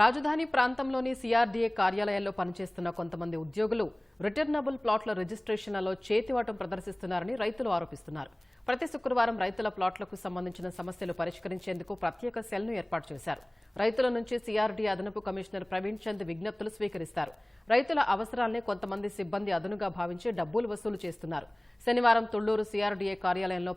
రాజధాని ప్రాంతంలోని సీఆర్డీఏ కార్యాలయాల్లో పనిచేస్తున్న కొంతమంది ఉద్యోగులు రిటర్నబుల్ ప్లాట్ల రిజిస్ట్రేషన్లలో చేతివాటం ప్రదర్శిస్తున్నారని రైతులు ఆరోపిస్తున్నారు. ప్రతి శుక్రవారం రైతుల ప్లాట్లకు సంబంధించిన సమస్యలు పరిష్కరించేందుకు ప్రత్యేక సెల్ను ఏర్పాటు చేశారు. రైతుల నుంచి సీఆర్డీ అదనపు కమిషనర్ ప్రవీణ్ చంద్ విజ్ఞప్తులు స్వీకరిస్తారు. రైతుల అవసరాల్ని కొంతమంది సిబ్బంది అదనుగా భావించి డబ్బులు వసూలు చేస్తున్నారు. శనివారం తుళ్ళూరు సీఆర్డీఏ కార్యాలయంలో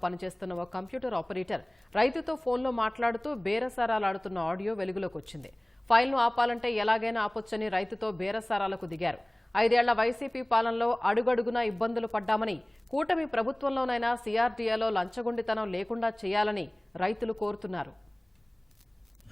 పనిచేస్తున్న ఓ కంప్యూటర్ ఆపరేటర్ రైతుతో ఫోన్లో మాట్లాడుతూ బేరసారాలాడుతున్న ఆడియో వెలుగులోకి వచ్చింది. ఫైల్ను ఆపాలంటే ఎలాగైనా ఆపొచ్చని రైతుతో బేరసారాలకు దిగారు. ఐదేళ్ళ వైసీపీ పాలనలో అడుగడుగునా ఇబ్బందులు పడ్డామని కూటమి ప్రభుత్వంలోనైనా సిఆర్డీఏలో లంచగొండితనం లేకుండా చేయాలని రైతులు కోరుతున్నారు.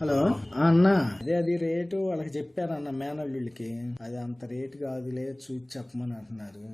హలో ఆ అన్న. అదే అది రేటు వాళ్ళకి చెప్పాను అన్న మేనల్లుళ్ళకి. అది అంత రేటు కాదులే చూసి చెప్పమని అంటున్నారు.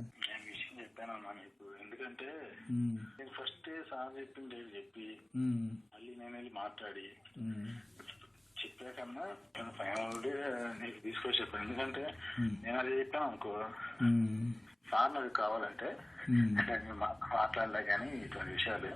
ఎందుకంటే ఫస్ట్ సార్ చెప్పింది చెప్పి మళ్ళీ నేను వెళ్ళి మాట్లాడి చెప్పాకన్నా నేను ఫైనల్ నీకు తీసుకొచ్చి చెప్పాను. ఎందుకంటే నేను అది చెప్పాను అనుకో. సార్ నాకు కావాలంటే మాట్లాడలే కానీ ఇటువంటి విషయాలు.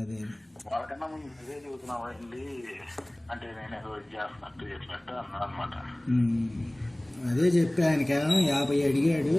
అదే. వాళ్ళకన్నా ముందు నువ్వే చెబుతున్నావు వెళ్ళి అంటే నేను ఏదో ఇది చేస్తున్నట్టు చేసినట్టు అన్నా అనమాట అదే చెప్పా ఆయనకేమో యాభై అడిగాడు.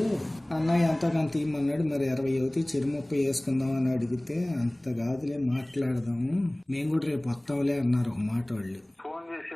అన్నయ్య ఎంతో కొంత ఇమ్మన్నాడు మరి ఇరవై అవుతాయి చెరు ముప్పై వేసుకుందాం అని అడిగితే అంత కాదులే మాట్లాడదాము. మేము కూడా రేపు వస్తాంలే అన్నారు ఒక మాట వాళ్ళు.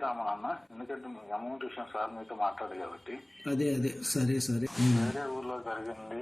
రామా అన్న ఎందుకంటే మీ అమౌంట్ విషయం సార్ మీతో మాట్లాడు కాబట్టి. అదే అదే. సరే సరే. వేరే ఊర్లో జరిగింది.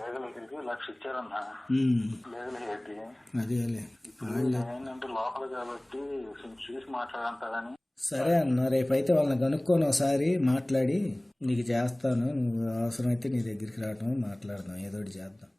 లేగలకి లక్ష ఇచ్చారన్నా. లేగల ఏంటి అదేలే ఏంటంటే లోపల కాబట్టి చూసి మాట్లాడంటారని సరే అన్న రేపైతే వాళ్ళని కనుక్కొని ఒకసారి మాట్లాడి నీకు చేస్తాను. నువ్వు అవసరమైతే నీ దగ్గరికి రావటం మాట్లాడదాం. ఏదో ఒకటి చేద్దాం.